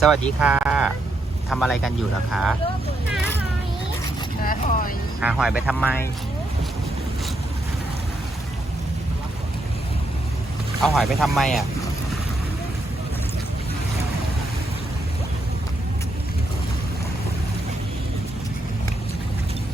สวัสดีค่ะทำอะไรกันอยู่เหรอคะหาหอยหาหอยไปทำไม เอาหอยไปทำไมอะ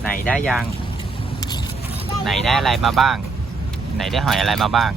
ไหนได้ยัง ไหนได้อะไรมาบ้าง ไหนได้หอยอะไรมาบ้าง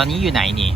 ตอนนี้อยู่ไหนนี่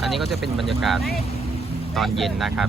อันนี้ก็จะเป็นบรรยากาศตอนเย็นนะครับ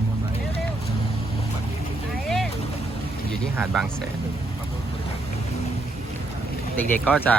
อยู่ที่หาดบางแสน เด็กๆก็จะ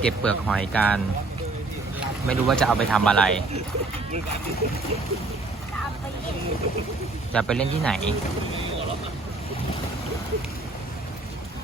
เก็บเปลือกหอยกัน ไม่รู้ว่าจะเอาไปทำอะไร จะไปเล่นที่ไหน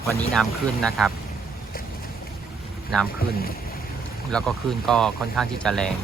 วันนี้น้ำขึ้นนะครับ น้ำขึ้น แล้วก็คลื่นก็ค่อนข้างที่จะแรง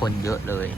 คนเยอะเลย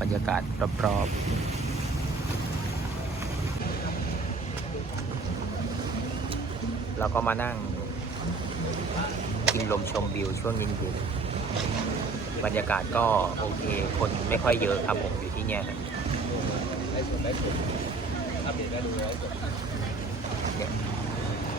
บรรยากาศรอบๆแล้วก็มานั่งกินลมชมวิวช่วงเย็นๆบรรยากาศก็โอเค คนไม่ค่อยเยอะครับผมอยู่ที่เนี่ยเนี่ย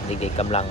เด็กๆกำลัง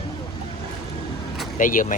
ได้เยอะไหม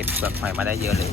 ก็บเปลือกหอยมาได้เยอะเลย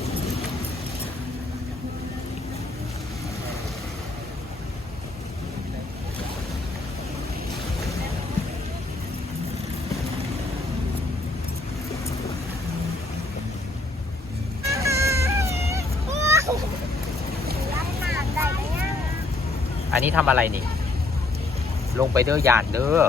อันนี้ทำอะไรนี่ ลงไปเด้อยานเด้อ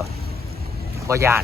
บ่ยาน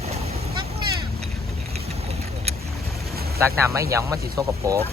ซักน้ำไม่ยังมันสิโซกับโปก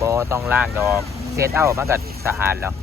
บอต้องล้างดอกเซตเอามันก็สะอาดแล้ว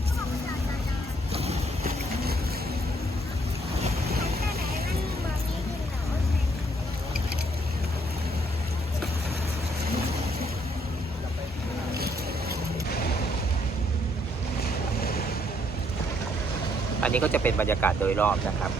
อันนี้ก็จะเป็นบรรยากาศโดยรอบนะครับ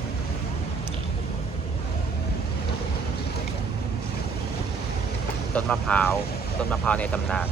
ต้นมะพร้าว ต้นมะพร้าวในตำนาน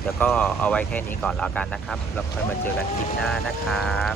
เดี๋ยวก็เอาไว้แค่นี้ก่อนแล้วกันนะครับ แล้วค่อยมาเจอกันคลิปหน้านะครับ